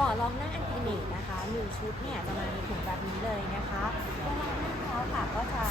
เบาะรองนั่งอันติเมตนะคะหนึ่งชุดเนี่ยจะมาในถุงแบบนี้เลยนะคะตัวรองนั่งเขาค่ะก็จะ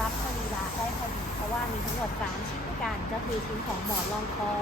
รับสรีระได้พอดีเพราะว่ามีทั้งหมด3ชิ้นด้วยกันก็คือชิ้นของหมอนรองคอ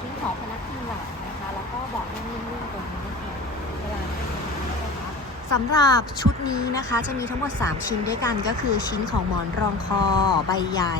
ชิ้นของพนักพิงหลังนะคะ แล้วก็เบาะนั่งนิ่มๆตรงนี้นั่นเองเวลานั่งตรงนี้นะคะสำหรับชุดนี้นะคะจะมีทั้งหมด 3 ชิ้นด้วยกันก็คือชิ้นของหมอนรองคอใบใหญ่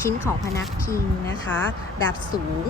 ชิ้นของพนักพิงนะคะ แบบสูง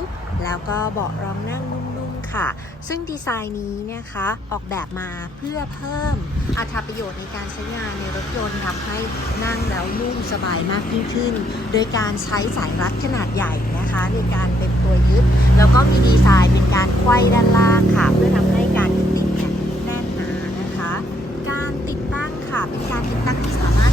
แล้วก็เบาะรองนั่งนุ่ม ค่ะ ซึ่งดีไซน์นี้นะคะออกแบบมาเพื่อเพิ่มอัตราประโยชน์ในการใช้งานในรถยนต์ทำให้นั่งแล้วนุ่มสบายมากยิ่งขึ้น โดยการใช้สายรัดขนาดใหญ่นะคะในการเป็นตัวยึด แล้วก็มีดีไซน์เป็นการไขว้ด้านล่างค่ะ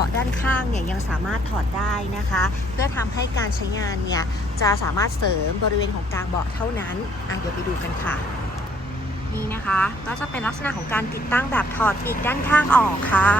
าะด้านข้างเนี่ยยังสามารถถอดได้นะคะ เพื่อทำให้การใช้งานเนี่ยจะสามารถเสริมบริเวณของกลางเบาะเท่านั้นอะเดี๋ยวไปดูกันค่ะนี่นะคะก็จะเป็นลักษณะของการติดตั้งแบบถอดปีกด้านข้างออกค่ะ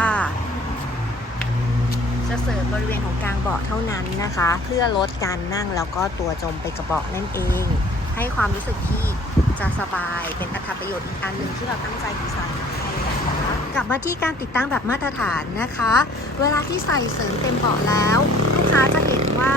จะเสริมบริเวณของกลางเบาะเท่านั้นนะคะ เพื่อลดการนั่งแล้วก็ตัวจมไปกับเบาะนั่นเอง ให้ความรู้สึกที่จะสบายเป็นอัตประโยชน์อีกอันหนึ่งที่เราตั้งใจดีไซน์ มาที่การติดตั้งแบบมาตรฐานนะคะ เวลาที่ใส่เสริมเต็มเบาะแล้ว ลูกค้าจะเห็นว่า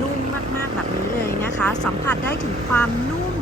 นุ่มมากๆแบบนี้เลยนะคะ สัมผัสได้ถึงความนุ่ม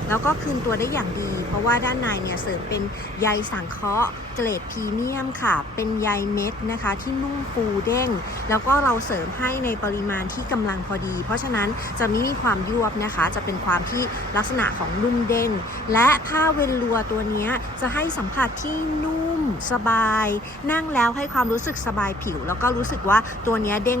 แล้วก็คืนตัวได้อย่างดี เพราะว่าด้านในเนี่ยเสริมเป็นใยสังเคราะห์เกรดพรีเมียมค่ะ เป็นใยเม็ดนะคะ ที่นุ่มฟูเด้ง แล้วก็เราเสริมให้ในปริมาณที่กำลังพอดี เพราะฉะนั้นจะไม่มีความยวบนะคะ จะเป็นความที่ลักษณะของนุ่มเด้ง และผ้าเวนลัวตัวนี้จะให้สัมผัสที่นุ่มสบาย นั่งแล้วให้ความรู้สึกสบายผิว แล้วก็รู้สึกว่าตัวนี้เด้ง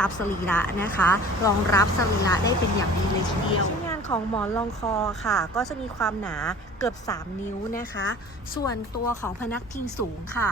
รับสรีระนะคะ รองรับสรีระได้เป็นอย่างดีเลยทีเดียว ของหมอนรองคอค่ะ ก็จะมีความหนาเกือบ 3 นิ้วนะคะ ส่วนตัวของพนักพิงสูงค่ะ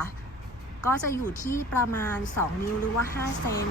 ก็จะอยู่ที่ประมาณ 2 นิ้วหรือว่า 5 เซน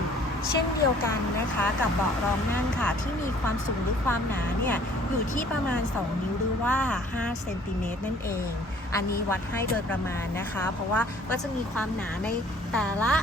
เช่นเดียวกันนะคะกับเบาะรองนั่งค่ะ ที่มีความสูงหรือความหนาเนี่ยอยู่ที่ประมาณ 2 นิ้วหรือว่า 5 เซนติเมตรนั่นเอง อันนี้วัดให้โดยประมาณนะคะ เพราะว่าก็จะมีความหนาในแต่ละ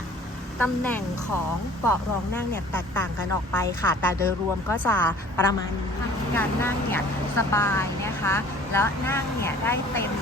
ตำแหน่งของเบาะรองนั่งเนี่ยแตกต่างกันออกไปค่ะ แต่โดยรวมก็จะประมาณนี้การนั่งเนี่ยสบายนะคะ แล้วนั่งเนี่ยได้เต็ม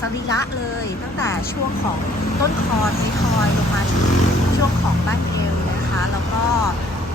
สรีระเลยตั้งแต่ช่วงของต้นคอท้ายทอยลงมาถึงช่วงของบั้นเอวนะคะ แล้วก็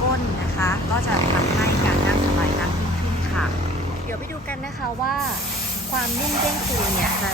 ก้นนะคะ ก็จะทำให้การนั่งสบายนั่งขึ้นค่ะ เดี๋ยวไปดูกันนะคะว่าความนุ่มเด้งฟูเนี่ยจะ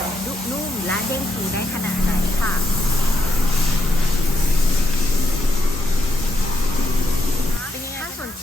นุ่มและเด้งฟูได้ขนาดไหนค่ะ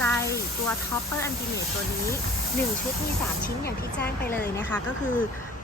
ถ้า สนใจตัว Topper Ultimate ตัวนี้ 1 ชุดมี 3 ชิ้นอย่างที่แจ้งไปเลยนะคะ ก็คือ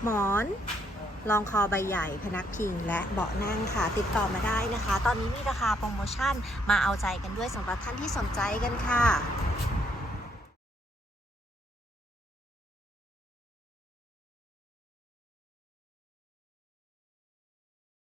หมอนรองคอใบใหญ่ พนักพิง และเบาะนั่งค่ะ ติดต่อมาได้นะคะ ตอนนี้มีราคาโปรโมชั่นมาเอาใจกันด้วยสำหรับท่านที่สนใจกันค่ะ